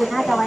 คือน่าจะไว้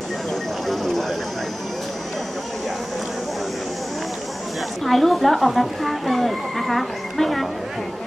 ถ่ายรูปแล้วออกด้านข้างเลยนะคะ ไม่งั้น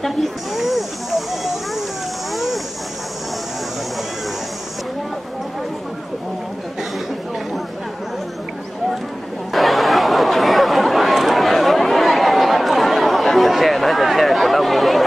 จะมีจะแช่นะจะแช่คนเล่ามือลง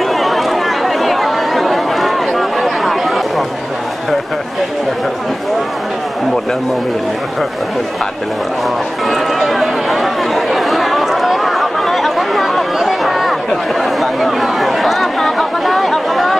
หมดแล้วมองไม่เห็นมันขาดไปแล้วเลยออกมาเลยออกด้านข้างแบบนี้เลยค่ะตั้งตัวอ่าผ่านออกมาเลยออกมาเลย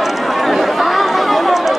อ่าให้ให้ลงเลย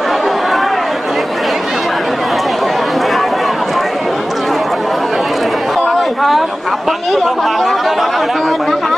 ตรงนี้เดี๋ยวขออนุญาตนะคะขอเชิญนะคะ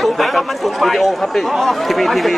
วิดีโอครับพี่ทีวีทีวี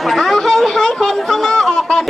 ให้ให้คนข้างหน้าออกก่อน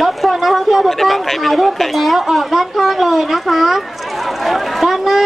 ายรูปกันแล้วออกด้านข้างเลยนะคะ ด้านหน้า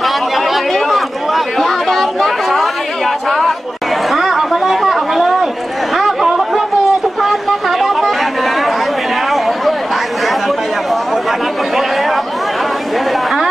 อย่าดันนะคะอย่าช้าอ่าออกมาเลยค่ะ ออกมาเลยอ่าขอร่วมมือทุกท่านนะคะด้านหน้าอ่า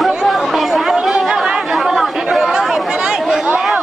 เรื่องเรื่องแบ่งร้านนี้นะคะเดี๋ยวตลาดที่เราเห็นไปได้เห็นแล้ว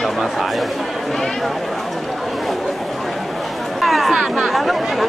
เรามาสาย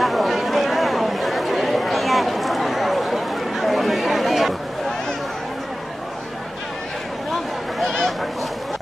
นะ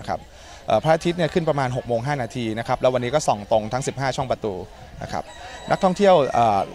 ครับพระอาทิตย์เนี่ยขึ้นประมาณ6โมง5นาทีนะครับแล้ววันนี้ก็ส่องตรงทั้ง 15 ช่องประตูนะครับนักท่องเที่ยว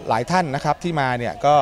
หลายท่านนะครับที่มาเนี่ยก็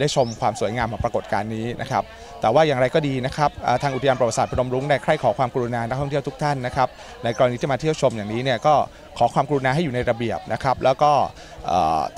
ได้ชมความสวยงามของปรากฏการณ์นี้นะครับแต่ว่าอย่างไรก็ดีนะครับทางอุทยานประวัติศาสตร์พนมรุ้งได้ใคร่ขอความกรุณานักท่องเที่ยวทุกท่านนะครับในกรณีที่มาเที่ยวชมอย่างนี้เนี่ยก็ขอความกรุณาให้อยู่ในระเบียบนะครับแล้วก็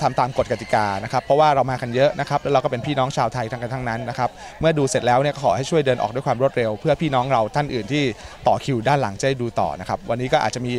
ทำตามกฎกติกานะครับเพราะว่าเรามากันเยอะนะครับแล้วเราก็เป็นพี่น้องชาวไทยทั้งกันทั้งนั้นนะครับเมื่อดูเสร็จแล้วเนี่ยก็ขอให้ช่วยเดินออกด้วยความรวดเร็ว เพื่อพี่น้องเราท่านอื่นที่ต่อคิวด้านหลังจะได้ดูต่อนะครับวันนี้ก็อาจจะมี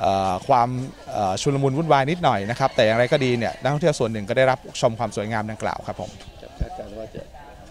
เอ่อความเอ่อชุลมุนวุ่นวายนิดหน่อยนะครับแต่อย่างไรก็ดีเนี่ยนักท่องเที่ยวส่วนหนึ่งก็ได้รับชมความสวยงามดังกล่าวครับผมจะคาดการณ์ว่าจะ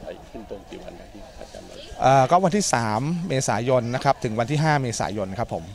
ไปขึ้นตรงกี่วันนะที่คาดการณ์ไว้เอ่อก็วันที่ 3 เมษายนนะครับถึงวันที่ 5 เมษายนครับผม